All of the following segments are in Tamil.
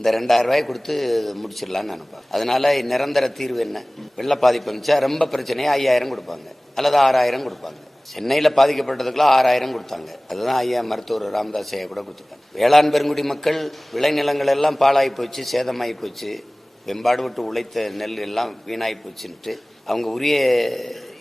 இந்த ரெண்டாயிரம் ரூபாய் கொடுத்து முடிச்சிடலான்னு நினைப்பாங்க. அதனால நிரந்தர தீர்வு என்ன? வெள்ள பாதிப்பு இருந்துச்சா ரொம்ப பிரச்சனையா ஐயாயிரம் கொடுப்பாங்க. அல்லது ஆறாயிரம் கொடுப்பாங்க. சென்னையில் பாதிக்கப்பட்டதுக்குள்ள ஆறாயிரம் கொடுத்தாங்க. அதுதான் ஐயா மருத்துவர் ராமதாஸ் ஐயா கூட கொடுத்துருக்காங்க வேளாண் பெருங்குடி மக்கள் விளைநிலங்கள் எல்லாம் பாழாகி போச்சு சேதமாகி போச்சு. வெம்பாடு விட்டு உழைத்த நெல் எல்லாம் வீணாகி போச்சுன்ட்டு அவங்க உரிய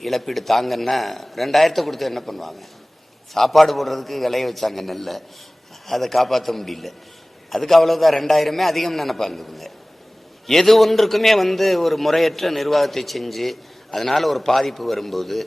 இழப்பீடு தாங்கன்னா ரெண்டாயிரத்தை கொடுத்து என்ன பண்ணுவாங்க? சாப்பாடு போடுறதுக்கு விளைய வச்சாங்க நெல்லை. அதை காப்பாற்ற முடியல. அதுக்கு அவ்வளவுதான் ரெண்டாயிரமே அதிகம் நினைப்பாங்க இவங்க. எது ஒன்றுக்குமே வந்து ஒரு முறையற்ற நிர்வாகத்தை செஞ்சு அதனால ஒரு பாதிப்பு வரும்போது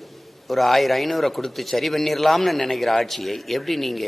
ஒரு ஆயிரம் ஐநூறை கொடுத்து சரி பண்ணிடலாம்னு நினைக்கிற ஆட்சியை எப்படி நீங்க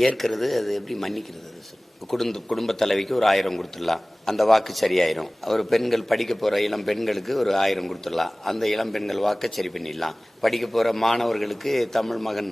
ஏற்கிறது அது எப்படி மன்னிக்கிறது அது குடும்ப குடும்ப தலைவிக்கு ஒரு ஆயிரம் கொடுத்துடலாம். அந்த வாக்கு சரியாயிரும். ஒரு பெண்கள் படிக்க போற இளம் பெண்களுக்கு ஒரு ஆயிரம் கொடுத்துடலாம். அந்த இளம் பெண்கள் வாக்கை சரி பண்ணிடலாம். படிக்க போற மாணவர்களுக்கு தமிழ் மகன்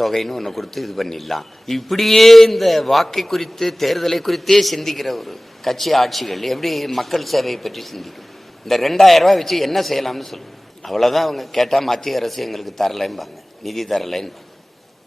தொகைன்னு ஒன்று கொடுத்து இது பண்ணிடலாம். இப்படியே இந்த வாக்கை குறித்து தேர்தலை குறித்தே சிந்திக்கிற ஒரு கட்சி ஆட்சிகள் எப்படி மக்கள் சேவையை பற்றி சிந்திக்கும்? இந்த ரெண்டாயிரம் ரூபாய் வச்சு என்ன செய்யலாம்னு சொல்லுங்க அவ்வளோதான் அவங்க கேட்டால் மத்திய அரசு எங்களுக்கு தரலைம்பாங்க. நிதி தரலைன்னு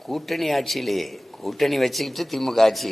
கூட்டணி ஆட்சியிலேயே கூட்டணி வச்சுக்கிட்டு திமுக ஆட்சி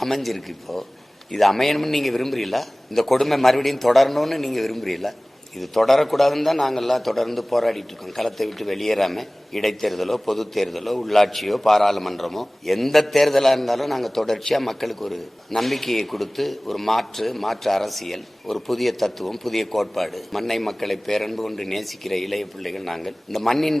அமைஞ்சிருக்கு இப்போ. இது அமையணும்னு நீங்க விரும்புறீங்களா? இந்த கொடுமை மறுபடியும் தொடரணும்னு நீங்க விரும்புறீங்களா? இது தொடரக்கூடாதுன்னு தான் நாங்கள்லாம் தொடர்ந்து போராடிட்டு இருக்கோம். களத்தை விட்டு வெளியேறாம இடைத்தேர்தலோ பொது தேர்தலோ உள்ளாட்சியோ பாராளுமன்றமோ எந்த தேர்தலா இருந்தாலும் நாங்கள் தொடர்ச்சியா மக்களுக்கு ஒரு நம்பிக்கையை கொடுத்து ஒரு மாற்று மாற்று அரசியல் ஒரு புதிய தத்துவம் புதிய கோட்பாடு மண்ணை மக்களை பேரன்பு கொண்டு நேசிக்கிற இளைய பிள்ளைகள் நாங்கள் இந்த மண்ணின்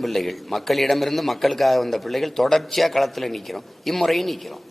பிள்ளைகள் மக்களிடமிருந்து மக்களுக்காக வந்த பிள்ளைகள் தொடர்ச்சியா களத்துல நிக்கிறோம். இம்முறையும் நிக்கிறோம்.